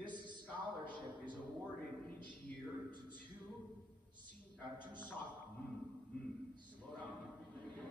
This scholarship is awarded each year to two, uh, two soft, mm, mm, slow down,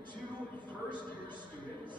two first year students.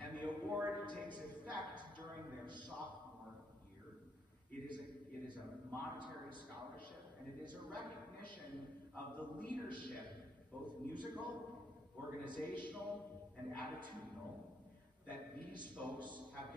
And the award takes effect during their sophomore year. It is, a, it is a monetary scholarship and it is a recognition of the leadership, both musical, organizational, and attitudinal, that these folks have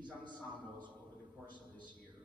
these ensembles over the course of this year.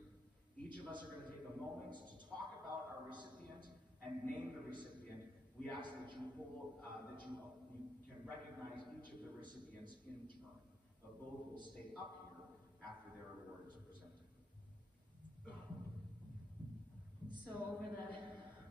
Each of us are going to take a moment to talk about our recipient and name the recipient. We ask that you hold, uh, that you, you can recognize each of the recipients in turn, but both will stay up here after their awards are presented. So over the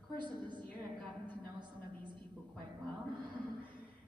course of this year, I've gotten to know some of these people quite well.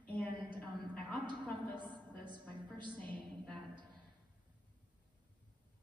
and um, I ought to preface this by first saying that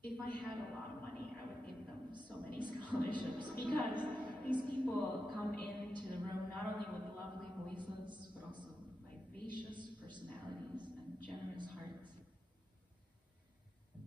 if I had a lot of money, I would give them so many scholarships because these people come into the room not only with lovely voices, but also vivacious personalities and generous hearts.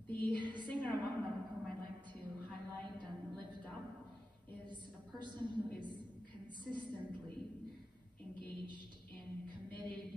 The singer among them whom I'd like to highlight and lift up is a person who is consistently engaged and committed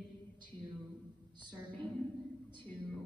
to serving, to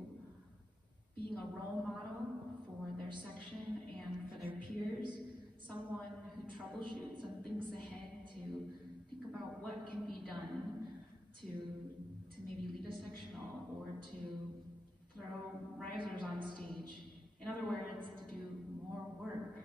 being a role model section and for their peers, someone who troubleshoots and thinks ahead to think about what can be done to, to maybe lead a sectional or to throw risers on stage. In other words, to do more work.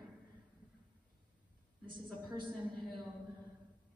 This is a person who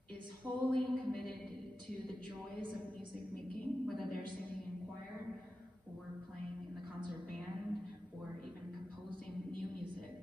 is wholly committed to the joys of music making, whether they're singing in choir or playing in the concert band or even composing new music.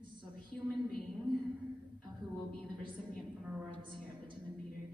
This is a human being uh, who will be the recipient from Aurora this year of the Tim and Peter,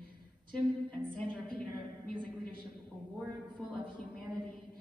Tim and Sandra Peter Music Leadership Award, full of humanity,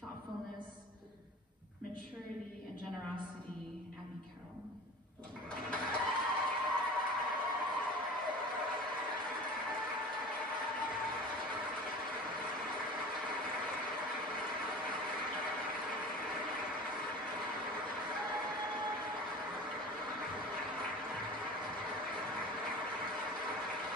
thoughtfulness, maturity, and generosity.